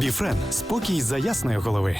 Біфрен спокій за ясної голови.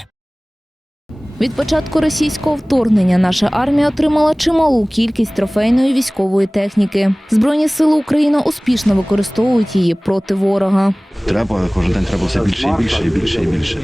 Від початку російського вторгнення наша армія отримала чималу кількість трофейної військової техніки. Збройні сили України успішно використовують її проти ворога. Треба кожен день треба все більше і більше і більше і більше.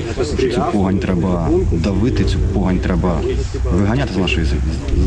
Цю погань треба давити, цю погань треба виганяти з нашої з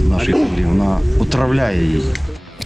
нашої землі. Вона отравляє її.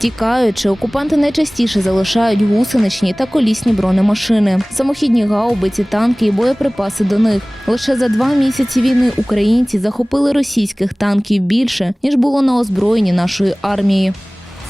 Втікаючи, окупанти найчастіше залишають гусеничні та колісні бронемашини, самохідні гаубиці, танки і боєприпаси до них. Лише за два місяці війни українці захопили російських танків більше ніж було на озброєнні нашої армії.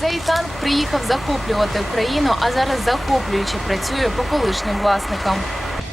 Цей танк приїхав захоплювати Україну, а зараз захоплюючи працює по колишнім власникам.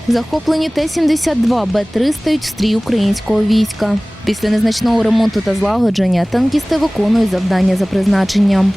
Захоплені Т-72Б3 стають в стрій українського війська. Після незначного ремонту та злагодження танкісти виконують завдання за призначенням.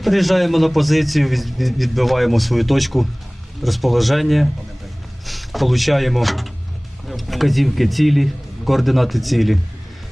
Приїжджаємо на позицію, від- від- відбиваємо свою точку розположення, получаємо вказівки цілі, координати цілі.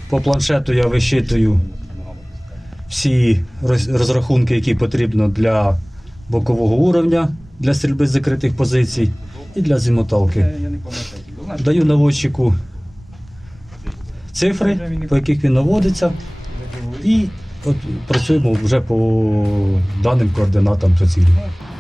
По планшету я вищитую всі розрахунки, які потрібно для бокового уровня, для стрільби з закритих позицій і для зімоталки. Даю наводчику цифри, по яких він наводиться, і от працюємо вже по даним координатам по цілі.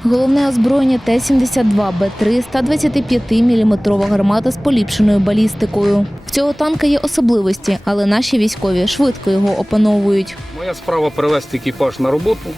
Головне озброєння Т-72Б3 125-мм гармата з поліпшеною балістикою. В цього танка є особливості, але наші військові швидко його опановують. Моя справа привезти екіпаж на роботу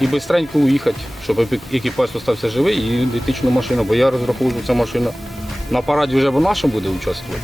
і швидко уїхати, щоб екіпаж залишився живий і ідентичну машину, бо я розраховую, що ця машина на параді вже вона ще буде участвувати.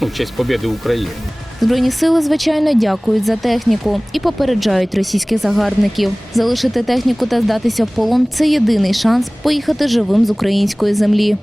Ну, в честь побіди України. Збройні сили, звичайно, дякують за техніку і попереджають російських загарбників. Залишити техніку та здатися в полон це єдиний шанс поїхати живим з української землі.